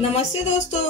नमस्ते दोस्तों,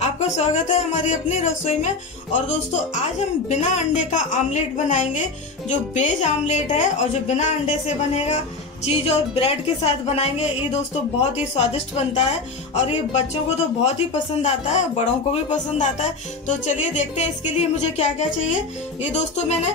आपका स्वागत है हमारी अपनी रसोई में। और दोस्तों, आज हम बिना अंडे का आमलेट बनाएँगे। जो बेज आमलेट है और जो बिना अंडे से बनेगा, चीज़ और ब्रेड के साथ बनाएँगे, ये दोस्तों बहुत ही स्वादिष्ट बनता है। और ये बच्चों को तो बहुत ही पसंद आता है, बड़ों को भी पसंद आता है। तो चलिए देखते हैं इसके लिए मुझे क्या क्या चाहिए। ये दोस्तों मैंने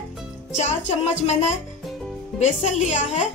चार चम्मच मैंने बेसन लिया है।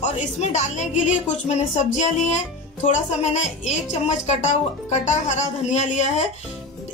और इसमें डालने के लिए कुछ मैंने सब्ज़ियाँ ली हैं। थोड़ा सा मैंने एक चम्मच कटा कटा हरा धनिया लिया है।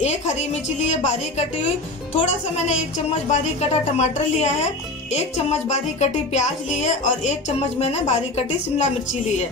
एक हरी मिर्ची ली है, बारीक कटी हुई। थोड़ा सा मैंने एक चम्मच बारीक कटा टमाटर लिया है। एक चम्मच बारीक कटी प्याज ली है और एक चम्मच मैंने बारीक कटी शिमला मिर्ची ली है।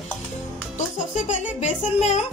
तो सबसे पहले बेसन में हम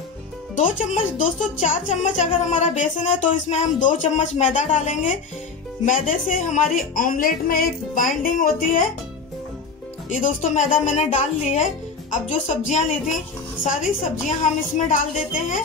दो चम्मच दोस्तों चार चम्मच अगर हमारा बेसन है तो इसमें हम दो चम्मच मैदा डालेंगे। मैदे से हमारी ऑमलेट में एक बाइंडिंग होती है। ये दोस्तों मैदा मैंने डाल ली है। अब जो सब्ज़ियाँ ली थी सारी सब्ज़ियाँ हम इसमें डाल देते हैं।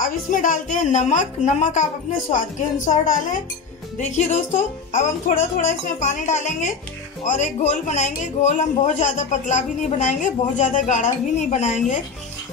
अब इसमें डालते हैं नमक। नमक आप अपने स्वाद के अनुसार डालें। देखिए दोस्तों, अब हम थोड़ा थोड़ा इसमें पानी डालेंगे और एक घोल बनाएँगे। घोल हम बहुत ज़्यादा पतला भी नहीं बनाएँगे, बहुत ज़्यादा गाढ़ा भी नहीं बनाएँगे।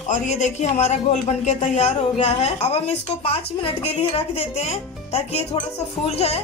और ये देखिए हमारा घोल बनके तैयार हो गया है। अब हम इसको पाँच मिनट के लिए रख देते हैं ताकि ये थोड़ा सा फूल जाए।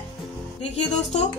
देखिए दोस्तों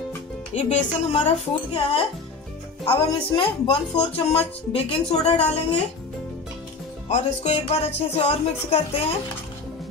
ये बेसन हमारा फूट गया है। अब हम इसमें वन फोर चम्मच बेकिंग सोडा डालेंगे। और इसको एक बार अच्छे से और मिक्स करते हैं।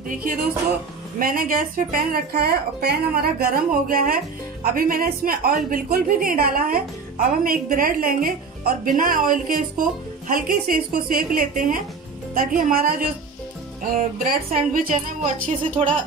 देखिए दोस्तों, मैंने गैस पे पैन रखा है और पैन हमारा गर्म हो गया है। अभी मैंने इसमें ऑयल बिल्कुल भी नहीं डाला है। अब हम एक ब्रेड लेंगे और बिना ऑयल के इसको हल्के से इसको सेक लेते हैं ताकि हमारा जो ब्रेड सैंडविच है ना, वो अच्छे से थोड़ा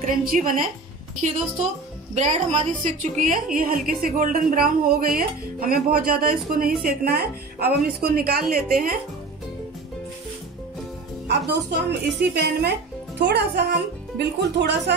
क्रंची बने। देखिए दोस्तों ब्रेड हमारी सेक चुकी है। ये हल्की सी गोल्डन ब्राउन हो गई है। हमें बहुत ज़्यादा इसको नहीं सेकना है। अब हम इसको निकाल लेते हैं। अब दोस्तों, हम इसी पैन में थोड़ा सा हम बिल्कुल थोड़ा सा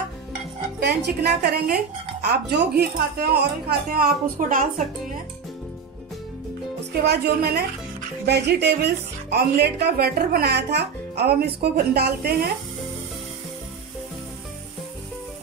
पैन चिकना करेंगे। आप जो घी खाते हो ऑयल खाते हो, आप उसको डाल सकते हैं। उसके बाद जो मैंने वेजिटेबल्स ऑमलेट का बैटर बनाया था, अब हम इसको डालते हैं।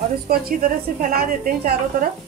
और इसको अच्छी तरह से फैला देते हैं चारों तरफ़।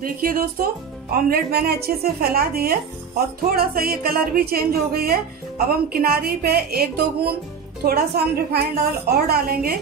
देखिए दोस्तों ऑमलेट मैंने अच्छे से फैला दी है और थोड़ा सा ये कलर भी चेंज हो गई है। अब हम किनारी पे एक दो बूंद, थोड़ा सा हम रिफाइंड ऑयल और डालेंगे।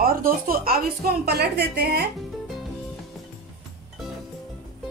और दोस्तों, अब इसको हम पलट देते हैं।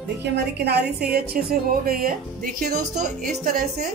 देखिए हमारी किनारी से ये अच्छे से हो गई है। देखिए दोस्तों, इस तरह से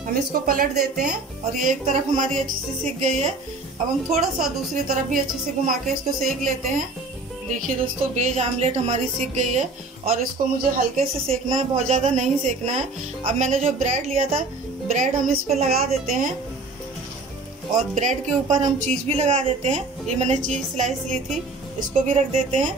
हम इसको पलट देते हैं और ये एक तरफ़ हमारी अच्छे से सीख गई है। अब हम थोड़ा सा दूसरी तरफ़ भी अच्छे से घुमा के इसको सेक लेते हैं। देखिए दोस्तों, बेज आमलेट हमारी सीख गई है और इसको मुझे हल्के से सेकना है, बहुत ज़्यादा नहीं सेकना है। अब मैंने जो ब्रेड लिया था, ब्रेड हम इस पर लगा देते हैं और ब्रेड के ऊपर हम चीज़ भी लगा देते हैं। ये मैंने चीज़ स्लाइस ली थी, इसको भी रख देते हैं।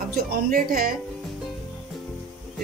अब जो ऑमलेट है,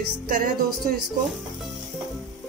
इस तरह दोस्तों इसको।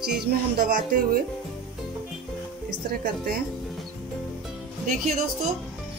चीज़ में हम दबाते हुए इस तरह करते हैं। देखिए दोस्तों,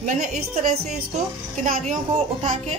मैंने इस तरह से इसको किनारियों को उठा के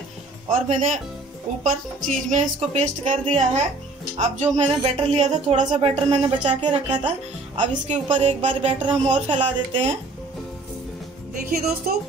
और मैंने ऊपर चीज़ में इसको पेस्ट कर दिया है। अब जो मैंने बैटर लिया था, थोड़ा सा बैटर मैंने बचा के रखा था। अब इसके ऊपर एक बार बैटर हम और फैला देते हैं। देखिए दोस्तों,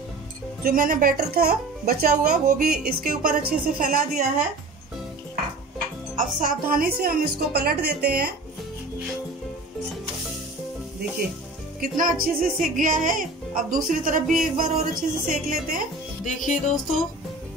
जो मैंने बैटर था, बचा हुआ, वो भी इसके ऊपर अच्छे से फैला दिया है। अब सावधानी से हम इसको पलट देते हैं। देखिए, कितना अच्छे से सेक गया है। अब दूसरी तरफ़ भी एक बार और अच्छे से सेक लेते हैं। देखिए दोस्तों,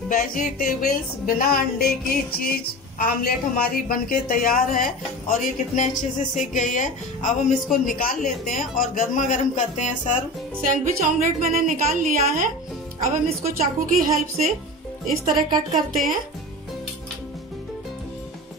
वेजिटेबल्स बिना अंडे की चीज़, आमलेट हमारी बनके तैयार है और ये कितने अच्छे से सेक गई है। अब हम इसको निकाल लेते हैं और गर्मा गर्म करते हैं सर्व सैंडविच ऑमलेट मैंने निकाल लिया है। अब हम इसको चाकू की हेल्प से इस तरह कट करते हैं।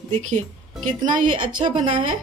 देखिए, कितना ये अच्छा बना है।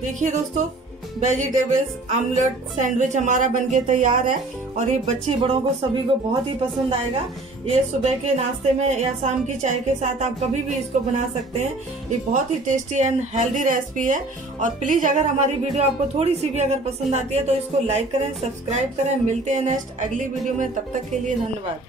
देखिए दोस्तों वेजिटेबल्स, आमलेट, सैंडविच हमारा बनके तैयार है और ये बच्चे बड़ों को सभी को बहुत ही पसंद आएगा। ये सुबह के नाश्ते में या शाम की चाय के साथ आप कभी भी इसको बना सकते हैं। ये बहुत ही टेस्टी एंड हेल्दी रेसिपी है और प्लीज़ अगर हमारी वीडियो आपको थोड़ी सी भी अगर पसंद आती है तो इसको लाइक करें, सब्सक्राइब करें। मिलते हैं नेक्स्ट अगली वीडियो में, तब तक के लिए धन्यवाद।